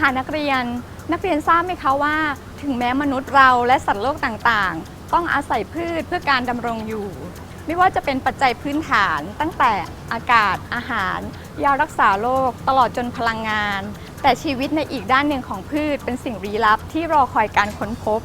ค่ะนักเรียน นักเรียนทราบไหมคะว่า ถึงแม้มนุษย์เราและสัตว์โลกต่างๆ ต้องอาศัยพืชเพื่อการดำรงอยู่ ไม่ว่าจะเป็นปัจจัยพื้นฐานตั้งแต่อากาศอาหาร ยารักษาโรคตลอดจนพลังงาน แต่ชีวิตในอีกด้านหนึ่งของพืชเป็นสิ่งลี้ลับที่รอคอยการค้นพบ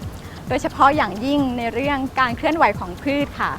โดยเฉพาะอย่างยิ่งในเรื่องการเคลื่อนไหวของพืชค่ะ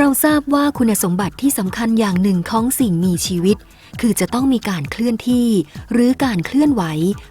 เราทราบว่าคุณสมบัติที่สำคัญอย่างหนึ่งของสิ่งมีชีวิต คือจะต้องมีการเคลื่อนที่ หรือการเคลื่อนไหว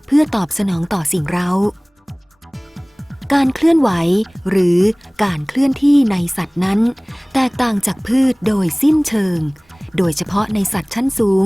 เพื่อตอบสนองต่อสิ่งเร้าการเคลื่อนไหว หรือการเคลื่อนที่ในสัตว์นั้น แตกต่างจากพืชโดยสิ้นเชิง โดยเฉพาะในสัตว์ชั้นสูง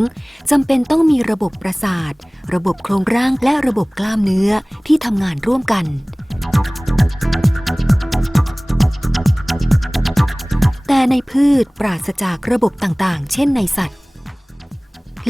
จำเป็นต้องมีระบบประสาท ระบบโครงร่างและระบบกล้ามเนื้อที่ทำงานร่วมกัน ในพืชปราศจากระบบต่างๆ เช่นในสัตว์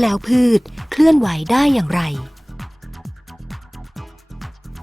แล้วพืชเคลื่อนไหวได้อย่างไร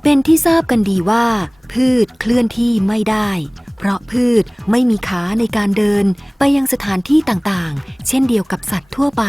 เป็นที่ทราบกันดีว่า พืชเคลื่อนที่ไม่ได้ เพราะพืชไม่มีขาในการเดินไปยังสถานที่ต่างๆ เช่นเดียวกับสัตว์ทั่วไป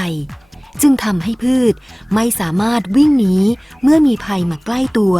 จึงทำให้พืชไม่สามารถวิ่งหนีเมื่อมีภัยมาใกล้ตัว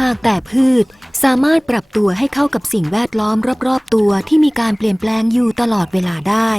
หากแต่พืชสามารถปรับตัวให้เข้ากับสิ่งแวดล้อมรอบๆ ตัวที่มีการเปลี่ยนแปลงอยู่ตลอดเวลาได้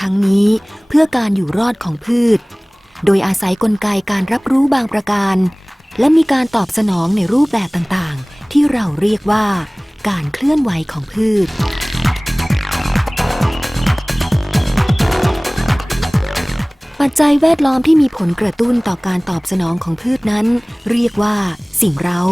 ทั้งนี้เพื่อการอยู่รอดของพืช โดยอาศัยกลไกการรับรู้บางประการ และมีการตอบสนองในรูปแบบต่างๆ ที่เราเรียกว่า การเคลื่อนไหวของพืชปัจจัยแวดล้อมที่มีผลกระตุ้นต่อการตอบสนองของพืชนั้น เรียกว่าสิ่งเร้า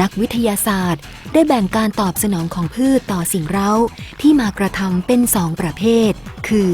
นักวิทยาศาสตร์ ได้แบ่งการตอบสนองของพืชต่อสิ่งเร้า ที่มากระทำเป็นสองประเภท คือ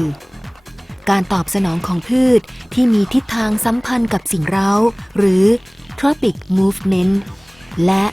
การตอบสนองของพืชที่มีทิศทางสัมพันธ์กับสิ่งเร้า หรือ tropic movement และ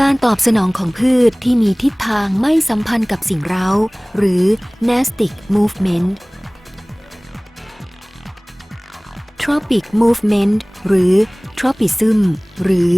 การตอบสนองของพืชที่มีทิศทางไม่สัมพันธ์กับสิ่งเร้า หรือ nastic movement tropic movement หรือ tropism หรือ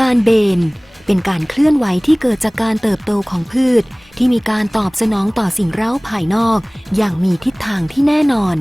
การเบน เป็นการเคลื่อนไหวที่เกิดจากการเติบโตของพืช ที่มีการตอบสนองต่อสิ่งเร้าภายนอก อย่างมีทิศทางที่แน่นอน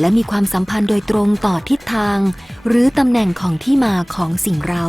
และมีความสัมพันธ์โดยตรงต่อทิศทาง หรือตำแหน่งของที่มาของสิ่งเร้า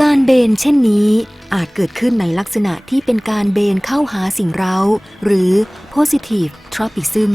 การเบนเช่นนี้ อาจเกิดขึ้นในลักษณะที่เป็นการเบนเข้าหาสิ่งเร้า หรือ positive tropism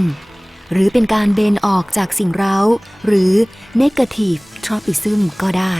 หรือเป็นการเบนออกจากสิ่งเร้า หรือ negative tropism ก็ได้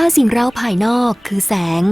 ถ้าสิ่งเร้าภายนอกคือแสง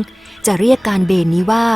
จะเรียกการเบนนี้ว่า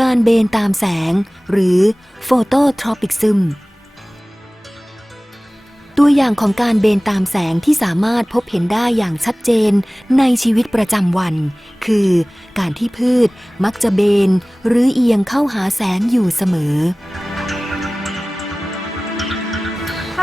การเบนตามแสง หรือ phototropism ตัวอย่างของการเบนตามแสงที่สามารถพบเห็นได้อย่างชัดเจนในชีวิตประจำวัน คือการที่พืชมักจะเบนหรือเอียงเข้าหาแสงอยู่เสมอ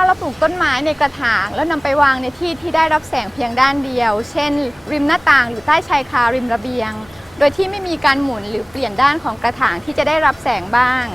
เราปลูกต้นไม้ในกระถาง แล้วนำไปวางในที่ที่ได้รับแสงเพียงด้านเดียว เช่น ริมหน้าต่างหรือใต้ชายคาริมระเบียง โดยที่ไม่มีการหมุนหรือเปลี่ยนด้านของกระถางที่จะได้รับแสงบ้าง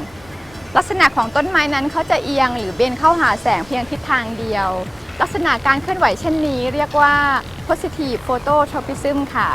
ลักษณะของต้นไม้นั้นเขาจะเอียงหรือเบนเข้าหาแสงเพียงทิศทางเดียว ลักษณะการเคลื่อนไหวเช่นนี้ เรียกว่า positive phototropism ค่ะ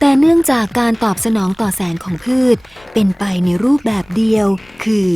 แต่เนื่องจากการตอบสนองต่อแสงของพืช เป็นไปในรูปแบบเดียว คือ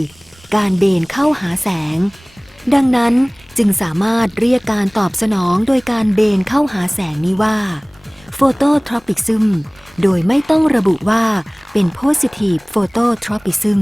การเบนเข้าหาแสง ดังนั้นจึงสามารถเรียกการตอบสนองโดยการเบนเข้าหาแสงนี้ว่า phototropism โดยไม่ต้องระบุว่าเป็น positive phototropism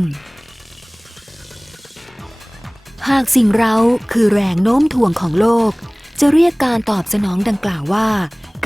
หากสิ่งเราคือแรงโน้มถ่วงของโลก จะเรียกการตอบสนองดังกล่าวว่า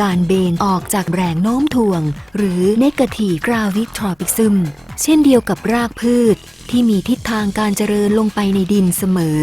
การเบนออกจากแรงโน้มถ่วง หรือ negative gravitropism เช่นเดียวกับรากพืช ที่มีทิศทางการเจริญลงไปในดินเสมอ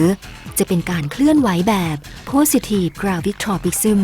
จะเป็นการเคลื่อนไหวแบบ positive gravitropism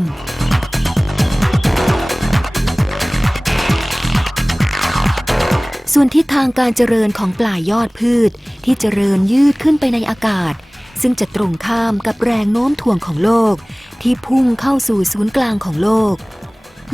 ส่วนทิศทางการเจริญของปลายยอดพืช ที่เจริญยืดขึ้นไปในอากาศ ซึ่งจะตรงข้ามกับแรงโน้มถ่วงของโลก ที่พุ่งเข้าสู่ศูนย์กลางของโลก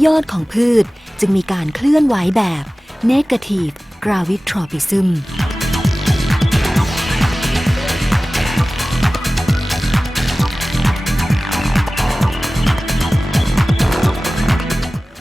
ยอดของพืชจึงมีการเคลื่อนไหวแบบ negative กราวิทรอปิซึม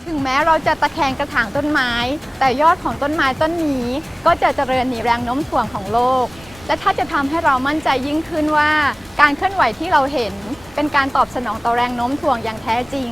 ถึงแม้เราจะตะแคงกระถางต้นไม้ แต่ยอดของต้นไม้ต้นนี้ ก็จะเจริญหนีแรงโน้มถ่วงของโลก และถ้าจะทำให้เรามั่นใจยิ่งขึ้นว่าการเคลื่อนไหวที่เราเห็น เป็นการตอบสนองต่อแรงโน้มถ่วงอย่างแท้จริง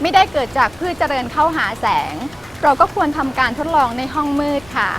ไม่ได้เกิดจากพืชเจริญเข้าหาแสง เราก็ควรทำการทดลองในห้องมืดค่ะ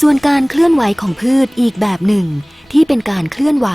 ส่วนการเคลื่อนไหวของพืชอีกแบบหนึ่ง ที่เป็นการเคลื่อนไหว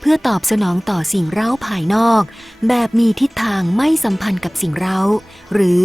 เพื่อตอบสนองต่อสิ่งเร้าภายนอก แบบมีทิศทางไม่สัมพันธ์กับสิ่งเร้า หรือ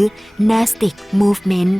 nastic movement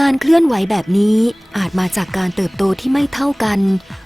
การเคลื่อนไหวแบบนี้อาจมาจากการเติบโตที่ไม่เท่ากัน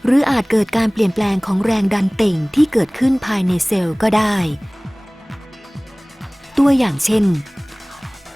หรืออาจเกิดการเปลี่ยนแปลงของแรงดันเต่งที่เกิดขึ้นภายในเซลล์ก็ได้ ตัวอย่างเช่น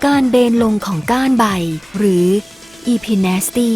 การเบนลงของก้านใบ หรือ epinasty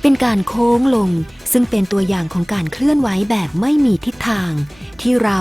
เป็นการโค้งลง ซึ่งเป็นตัวอย่างของการเคลื่อนไหวแบบไม่มีทิศทาง ที่เรา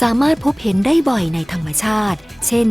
สามารถพบเห็นได้บ่อยในธรรมชาติ เช่น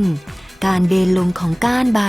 การเบนลงของก้านใบ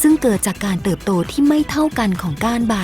ซึ่งเกิดจากการเติบโตที่ไม่เท่ากันของก้านใบ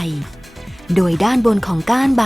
โดยด้านบนของก้านใบ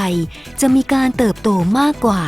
จะมีการเติบโตมากกว่า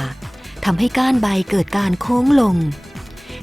ทำให้ก้านใบเกิดการโค้งลง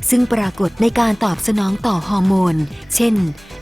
ซึ่งปรากฏในการตอบสนองต่อฮอร์โมน เช่น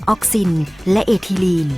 ออกซิน และเอทิลีน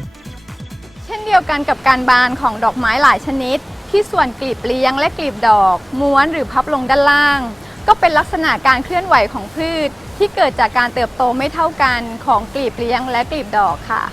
เช่นเดียวกันกับการบานของดอกไม้หลายชนิด ที่ส่วนกลีบเลี้ยงและกลีบดอก ม้วนหรือพับลงด้านล่าง ก็เป็นลักษณะการเคลื่อนไหวของพืช ที่เกิดจากการเติบโตไม่เท่ากันของกลีบเลี้ยงและกลีบดอกค่ะ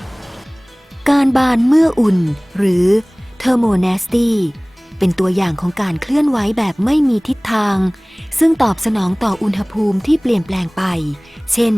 การบานเมื่ออุ่น หรือเทอร์โมเนสตีเป็นตัวอย่างของการเคลื่อนไหวแบบไม่มีทิศทาง ซึ่งตอบสนองต่ออุณหภูมิที่เปลี่ยนแปลงไป เช่น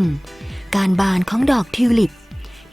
การบานของดอกทิวลิป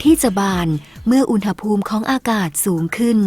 ที่จะบาน เมื่ออุณหภูมิของอากาศสูงขึ้น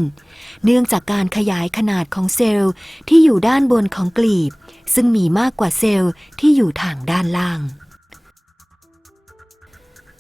เนื่องจากการขยายขนาดของเซลล์ที่อยู่ด้านบนของกลีบ ซึ่งมีมากกว่าเซลล์ที่อยู่ทางด้านล่าง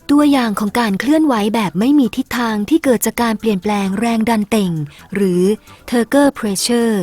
ตัวอย่างของการเคลื่อนไหวแบบไม่มีทิศทางที่เกิดจากการเปลี่ยนแปลงแรงดันเต่ง หรือ Turger pressure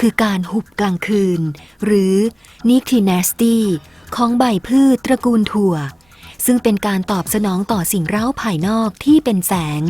คือการหุบกลางคืน หรือ Nyctinasty ของใบพืชตระกูลถั่ว ซึ่งเป็นการตอบสนองต่อสิ่งเร้าภายนอกที่เป็นแสง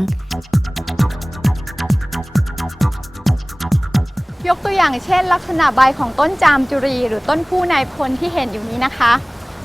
ยกตัวอย่างเช่น ลักษณะใบของต้นจามจุรี หรือต้นผู้นายพลที่เห็นอยู่นี้นะคะ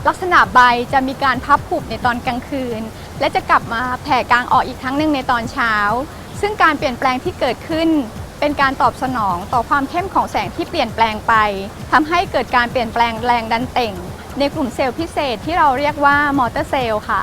ลักษณะใบจะมีการพับผุบในตอนกลางคืน และจะกลับมาแผ่กลางออกอีกครั้งหนึ่งในตอนเช้า ซึ่งการเปลี่ยนแปลงที่เกิดขึ้นเป็นการตอบสนองต่อความเข้มของแสงที่เปลี่ยนแปลงไปทำให้เกิดการเปลี่ยนแปลงแรงดันเต่ง ในกลุ่มเซลล์พิเศษที่เราเรียกว่ามอเตอร์เซลล์ค่ะ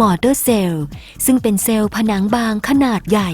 มอเตอร์เซลล์ซึ่งเป็นเซลล์ผนังบางขนาดใหญ่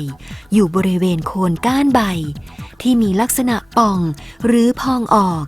อยู่บริเวณโคนก้านใบ ที่มีลักษณะป่องหรือพองออก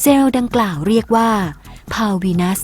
เซลล์ดังกล่าวเรียกว่าพาวินัส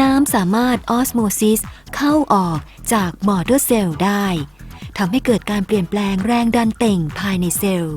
น้ำสามารถออสโมซิสเข้าออกจากมอเตอร์เซลล์ได้ทำให้เกิดการเปลี่ยนแปลงแรงดันเต่งภายในเซลล์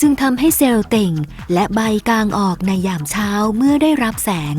จึงทำให้เซลล์เต่งและใบกลางออกในยามเช้าเมื่อได้รับแสง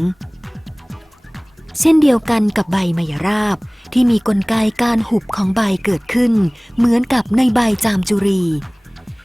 เช่นเดียวกันกับใบมยราบที่มีกลไกการหุบของใบเกิดขึ้น เหมือนกับในใบจามจุรี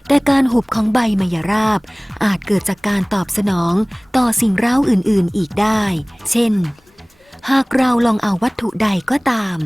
แต่การหุบของใบมยราบอาจเกิดจากการตอบสนองต่อสิ่งเร้าอื่นๆอีกได้ เช่นหากเราลองเอาวัตถุใดก็ตาม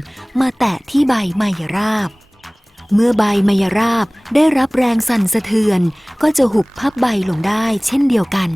มาแตะที่ใบมยราบ เมื่อใบไมยราบได้รับแรงสั่นสะเทือน ก็จะหุบพับใบลงได้เช่นเดียวกัน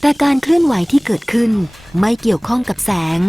แต่การเคลื่อนไหวที่เกิดขึ้นไม่เกี่ยวข้องกับแสง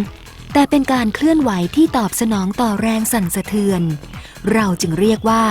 แต่เป็นการเคลื่อนไหวที่ตอบสนองต่อแรงสั่นสะเทือน เราจึงเรียกว่า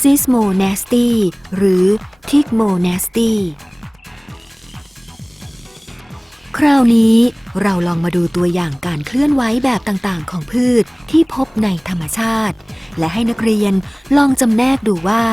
s i s m o n a s t y หรือ tigmonasty คราวนี้เราลองมาดูตัวอย่างการเคลื่อนไหวแบบต่างๆ ของพืชที่พบในธรรมชาติ และให้นักเรียนลองจำแนกดูว่า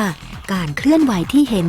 การเคลื่อนไหวที่เห็น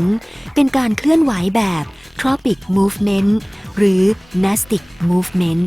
เป็นการเคลื่อนไหวแบบ tropic movement หรือ nastic movement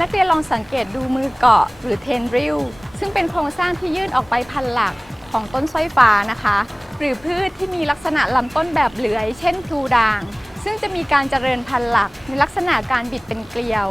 นักเรียนลองสังเกตดูมือเกาะหรือเทนริลซึ่งเป็นโครงสร้างที่ยื่นออกไปพันหลักของต้นสร้อยฟ้านะคะ หรือพืชที่มีลักษณะลำต้นแบบเลื้อย เช่นพลูด่าง ซึ่งจะมีการเจริญพันหลักในลักษณะการบิดเป็นเกลียว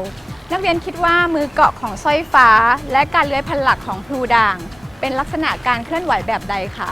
นักเรียนคิดว่ามือเกาะของสร้อยฟ้า และการเลื้อยพันหลักของพลูด่าง เป็นลักษณะการเคลื่อนไหวแบบใดคะ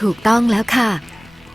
ถูกต้องแล้วค่ะ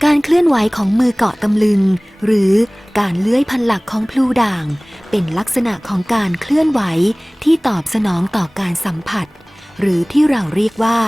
การเคลื่อนไหวของมือเกาะตำลึง หรือการเลื้อยพันหลักของพลูด่าง เป็นลักษณะของการเคลื่อนไหวที่ตอบสนองต่อการสัมผัส หรือที่เราเรียกว่า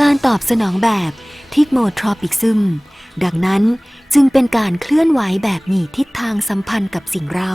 การตอบสนองแบบ ทิกโมทรอปิกซึม ดังนั้นจึงเป็นการเคลื่อนไหวแบบมีทิศทางสัมพันธ์กับสิ่งเร้า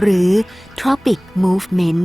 หรือ tropic movement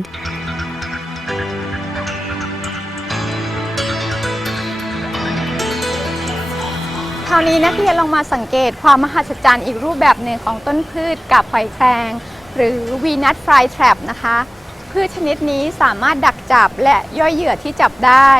คราวนี้นักเรียนลองมาสังเกตความมหัศจรรย์อีกรูปแบบหนึ่งของต้นพืชกับหอยแครง หรือวีนัทฟลายแทร p นะคะ พืชชนิดนี้สามารถดักจับและย่อยเหยื่อที่จับได้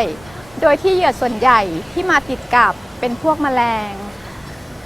โดยที่เหยื่อส่วนใหญ่ที่มาติดกับ เป็นพวกแมลง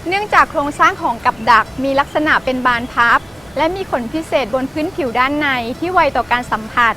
เนื่องจากโครงสร้างของกับดักมีลักษณะเป็นบานพับ และมีขนพิเศษบนพื้นผิวด้านในที่ไวต่อการสัมผัส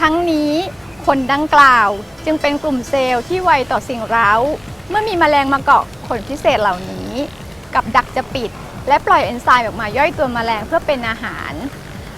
ทั้งนี้ขนดังกล่าว จึงเป็นกลุ่มเซลล์ที่ไวต่อสิ่งเร้า เมื่อมีแมลงมาเกาะขนพิเศษเหล่านี้ กับดักจะปิด และปล่อยเอนไซม์ออกมาย่อยตัวแมลงเพื่อเป็นอาหาร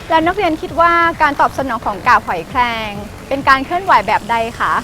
แล้วนักเรียนคิดว่าการตอบสนองของกาบหอยแครง เป็นการเคลื่อนไหวแบบใดคะ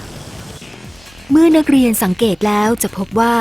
เมื่อนักเรียนสังเกตแล้วจะพบว่า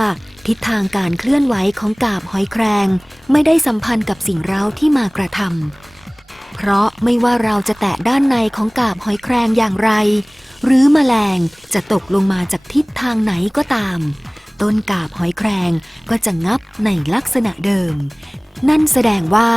ทิศทางการเคลื่อนไหวของกาบหอยแครง ไม่ได้สัมพันธ์กับสิ่งเร้าที่มากระทำเพราะไม่ว่าเราจะแตะด้านในของกาบหอยแครงอย่างไร หรือแมลงจะตกลงมาจากทิศทางไหนก็ตาม ต้นกาบหอยแครงก็จะงับในลักษณะเดิม นั่นแสดงว่า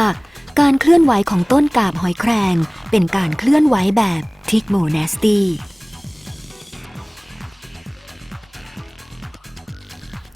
การเคลื่อนไหวของต้นกาบหอยแครง เป็นการเคลื่อนไหวแบบทิกโมเนสตี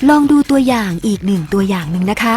ลองดูตัวอย่างอีกหนึ่งตัวอย่างหนึ่งนะคะ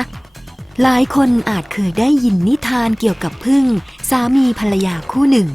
หลายคนอาจเคยได้ยินนิทานเกี่ยวกับพึ่ง สามีภรรยาคู่หนึ่ง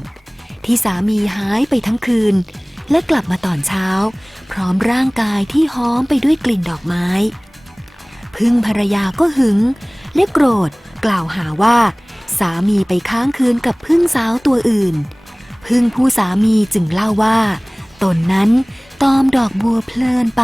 ที่สามีหายไปทั้งคืน และกลับมาตอนเช้า พร้อมร่างกายที่หอมไปด้วยกลิ่นดอกไม้ พึ่งภรรยาก็หึงและโกรธกล่าวหาว่า สามีไปค้างคืนกับพึ่งสาวตัวอื่น พึ่งผู้สามีจึงเล่าว่า ตนนั้นตอมดอกบัวเพลินไป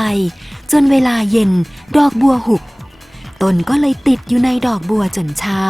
จนเวลาเย็นดอกบัวหุบตนก็เลยติดอยู่ในดอกบัวจนเช้า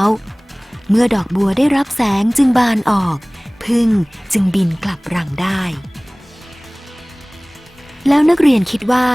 เมื่อดอกบัวได้รับแสงจึงบานออก พึ่งจึงบินกลับรังได้ แล้วนักเรียนคิดว่า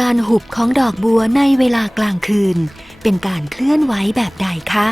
การหุบของดอกบัวในเวลากลางคืน เป็นการเคลื่อนไหวแบบใดคะ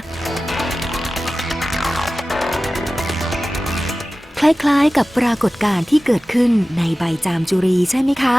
คล้ายๆกับปรากฏการณ์ที่เกิดขึ้นในใบจามจุรีใช่ไหมคะ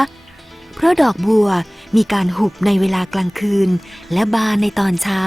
เพราะดอกบัว มีการหุบในเวลากลางคืน และบานในตอนเช้า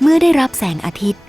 เมื่อได้รับแสงอาทิตย์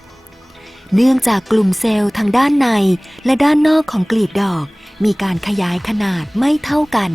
เนื่องจากกลุ่มเซลล์ทางด้านในและด้านนอกของกลีบดอก มีการขยายขนาดไม่เท่ากัน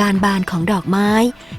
การบานของดอกไม้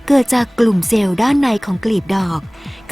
เกิดจากกลุ่มเซลล์ด้านในของกลีบดอก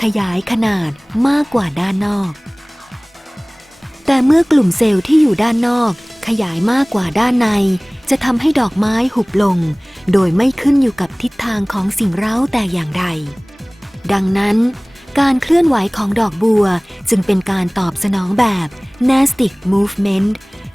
ขยายขนาดมากกว่าด้านนอก แต่เมื่อกลุ่มเซลล์ที่อยู่ด้านนอก ขยายมากกว่าด้านในจะทำให้ดอกไม้หุบลง โดยไม่ขึ้นอยู่กับทิศทางของสิ่งเร้าแต่อย่างใด ดังนั้น การเคลื่อนไหวของดอกบัวจึงเป็นการตอบสนองแบบ nastic movement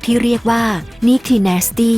ที่เรียกว่า nictinasty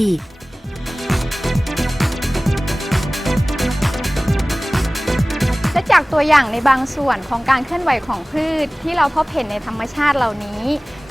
และจากตัวอย่างในบางส่วนของการเคลื่อนไหวของพืชที่เราพบเห็นในธรรมชาติเหล่านี้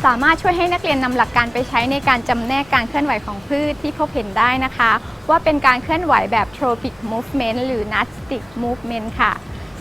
สามารถช่วยให้นักเรียนนำหลักการไปใช้ในการจำแนกการเคลื่อนไหวของพืชที่พบเห็นได้นะคะ ว่าเป็นการเคลื่อนไหวแบบ tropic movement หรือ nastic movement ค่ะ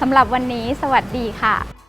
สำหรับวันนี้ สวัสดีค่ะ